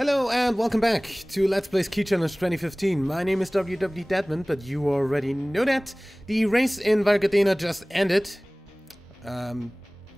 Hello and welcome back to Let's Play Ski Challenge 2015. My name is WW Deadman, but you already know that. The race in Val Gardena just ended. Um,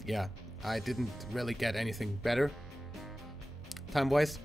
yeah, I didn't really get anything better, time-wise.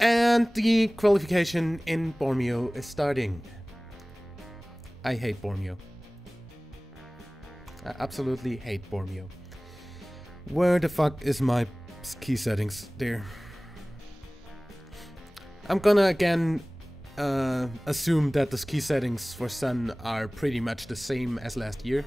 And the qualification in Bormio is starting. I hate Bormio. I absolutely hate Bormio. Where the fuck is my ski settings there? I'm gonna again uh, assume that the ski settings for Sun are pretty much the same as last year.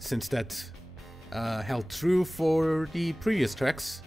Since that uh, held true for the previous tracks.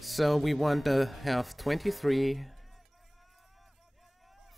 So we want to have 23,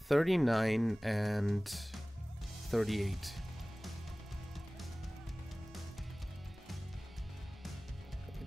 39 and 38.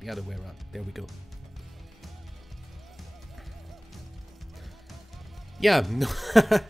The other way around. There we go. Yeah.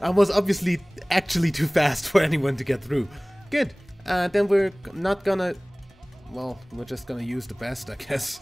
I was obviously actually too fast for anyone to get through. Good. Uh, then we're not gonna... Well, we're just gonna use the best, I guess.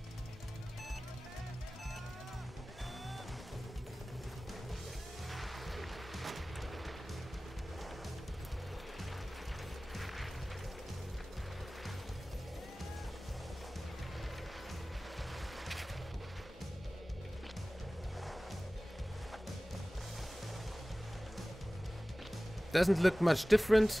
Doesn't look much different.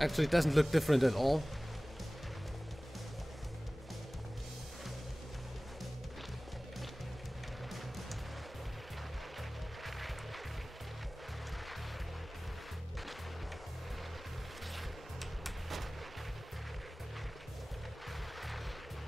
Actually, it doesn't look different at all.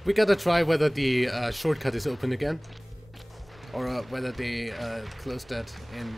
We gotta try whether the uh, shortcut is open again. Or uh, whether they uh, closed that in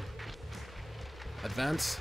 advance.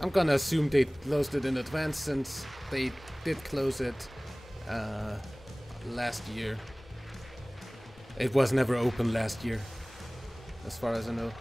I'm gonna assume they closed it in advance since they did close it uh, last year. It was never open last year, as far as I know.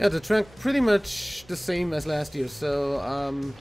Yeah, the track pretty much the same as last year, so um,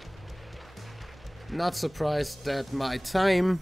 not surprised that my time,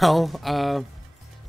well, uh,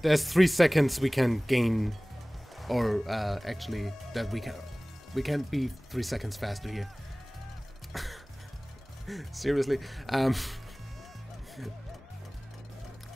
there's three seconds we can gain, or uh, actually that we can, we can be three seconds faster here. Seriously, um,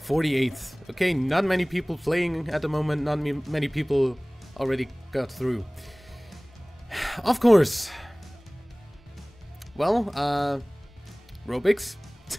48th. Okay, not many people playing at the moment, not many people already got through. Of course. Well, uh, Robix.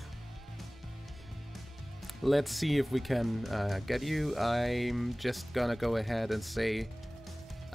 Let's see if we can uh, get you. I'm just gonna go ahead and say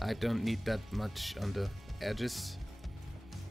I don't need that much on the edges,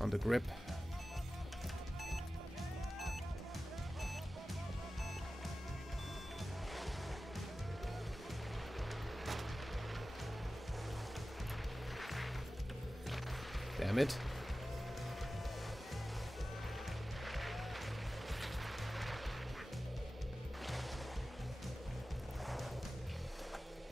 on the grip. Damn it.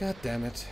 God damn it.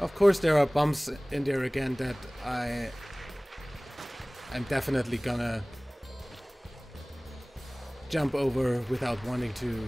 Of course there are bumps in there again that I... I'm definitely gonna jump over without wanting to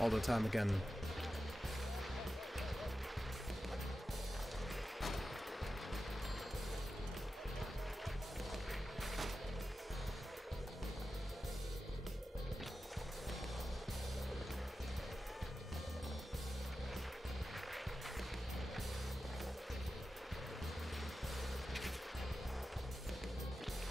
all the time again.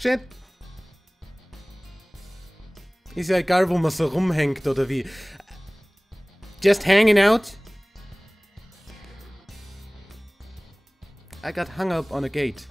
Shit. Ist ja egal, wo man so rumhängt oder wie. Just hanging out? I got hung up on a gate.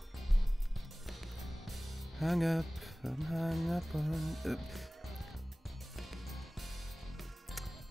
Hung up, I'm hung up on...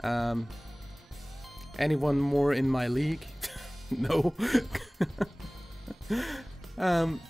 Uh. Um... Anyone more in my league? no. um...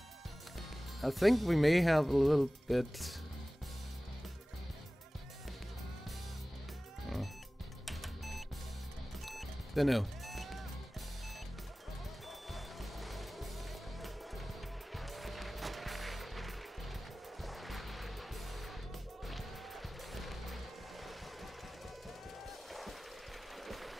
I think we may have a little bit... Oh. Don't know.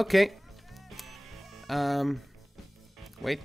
Okay. Um, wait.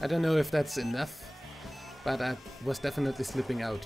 I don't know if that's enough, but I was definitely slipping out.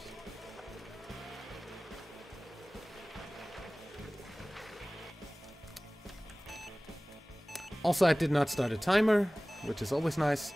Also, I did not start a timer, which is always nice.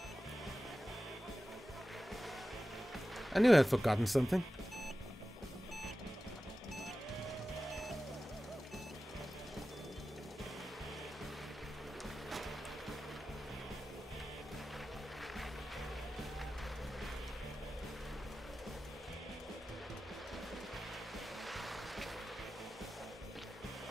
I knew I had forgotten something.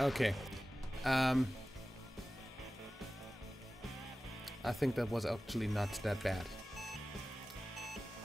Okay. Um, I think that was actually not that bad.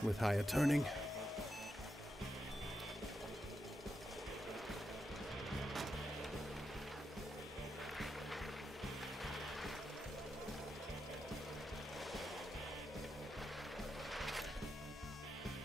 With higher turning.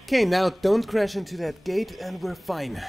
Okay, now don't crash into that gate and we're fine.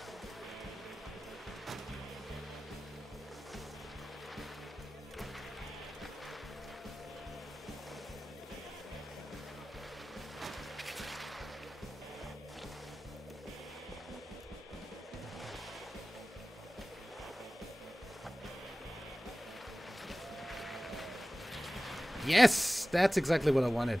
Yes! That's exactly what I wanted.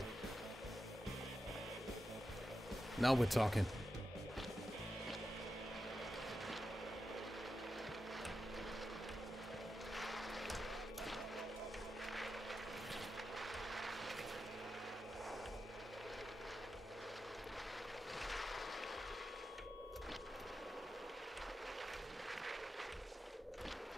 Now we're talking.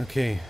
Okay.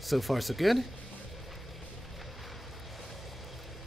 So far so good.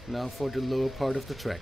Now for the lower part of the track.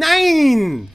Nein!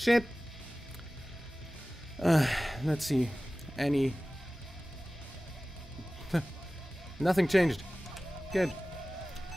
Shit. Uh, let's see. Any... Nothing changed. Good.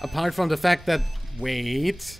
Apart from the fact that... Wait.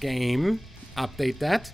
Game. Update that.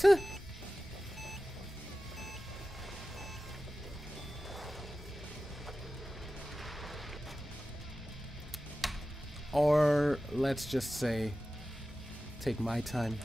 Huh. Or let's just say take my time.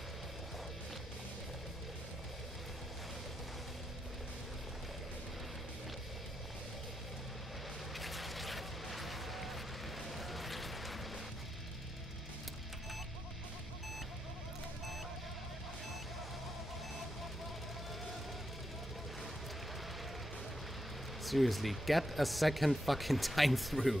Seriously, get a second fucking time through.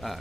Uh,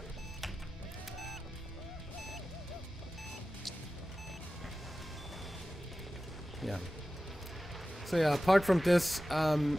yeah. So yeah, apart from this, um,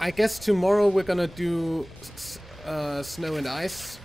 I guess tomorrow we're gonna do uh, snow and ice.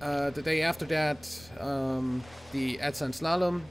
Uh, the day after that, um, the Edson Slalom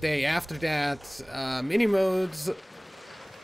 day after that, uh, mini modes,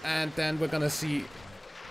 and then we're gonna see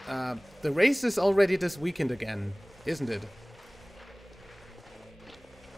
uh, the race is already this weekend again, isn't it?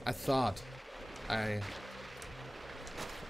I thought. I.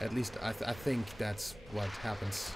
At least I, th I think that's what happens.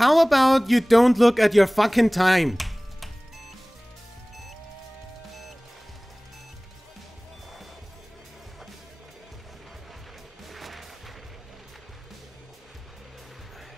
How about you don't look at your fucking time?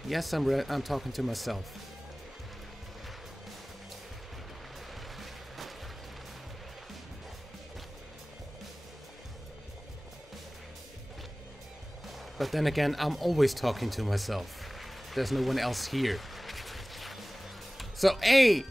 Yes, I'm I'm talking to myself. But then again, I'm always talking to myself. There's no one else here. So, A,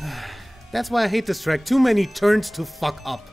That's why I hate this track. Too many turns to fuck up.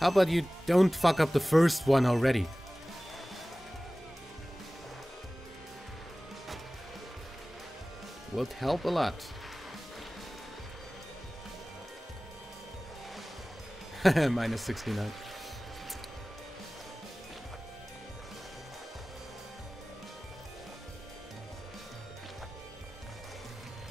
How about you don't fuck up the first one already? Would help a lot. Minus 69.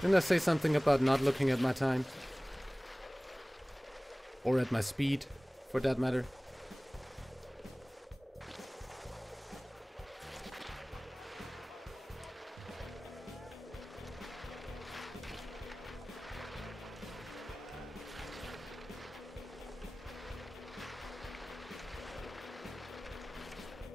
Didn't I say something about not looking at my time? Or at my speed, for that matter?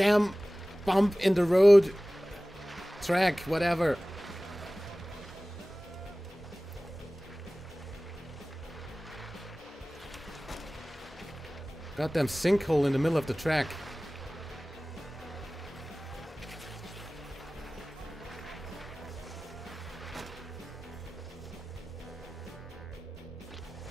Goddamn bump in the road. Track, whatever. Goddamn sinkhole in the middle of the track.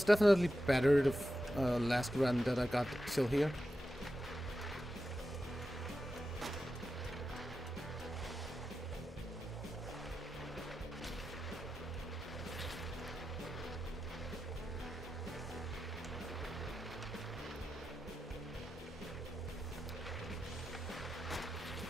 Was definitely better the uh, last run that I got till here.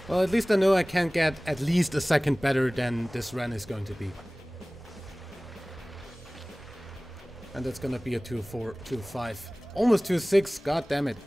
Well, at least I know I can get at least a second better than this run is going to be. And that's gonna be a 2-4, 2-5. Almost 2-6, god damn it.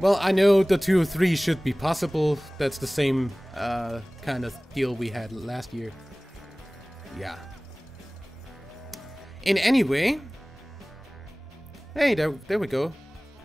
Well, I know the 2-3 should be possible. That's the same uh, kind of deal we had last year. Yeah. In any way... Hey, there, there we go.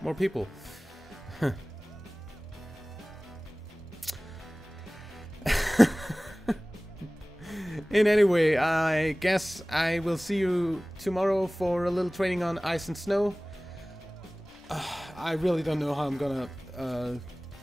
More people. In any way, I guess I will see you tomorrow for a little training on ice and snow. Uh, I really don't know how I'm gonna uh,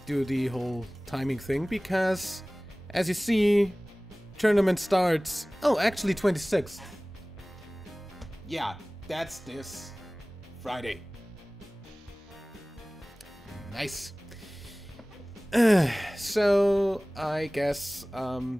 do the whole timing thing because, as you see, tournament starts. Oh, actually 26th. Yeah, that's this Friday. Nice. Uh, so I guess um,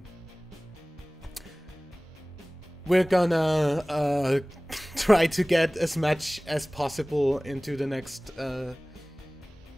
we're gonna uh, try to get as much as possible into the next uh,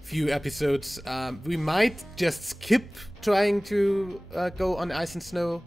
few episodes. Um, we might just skip trying to uh, go on ice and snow.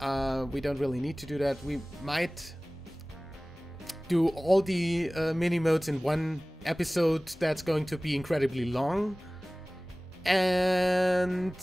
Uh, we don't really need to do that. We might do all the uh, mini modes in one episode that's going to be incredibly long. And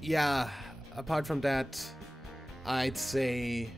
yeah, apart from that, I'd say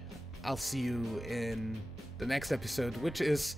I'll see you in the next episode, which is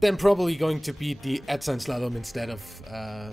then probably going to be the Edsine Slalom instead of uh,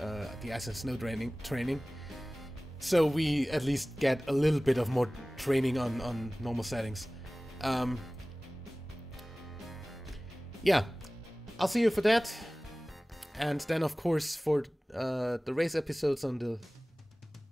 uh, the and Snow training. training. So we at least get a little bit of more training on, on normal settings. Um, yeah, I'll see you for that. And then, of course, for uh, the race episodes on the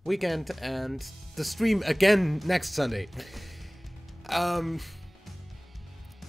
weekend and the stream again next Sunday. Um,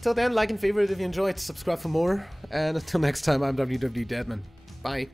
till then, like and favorite if you enjoyed, subscribe for more, and until next time, I'm WW Deadman. Bye.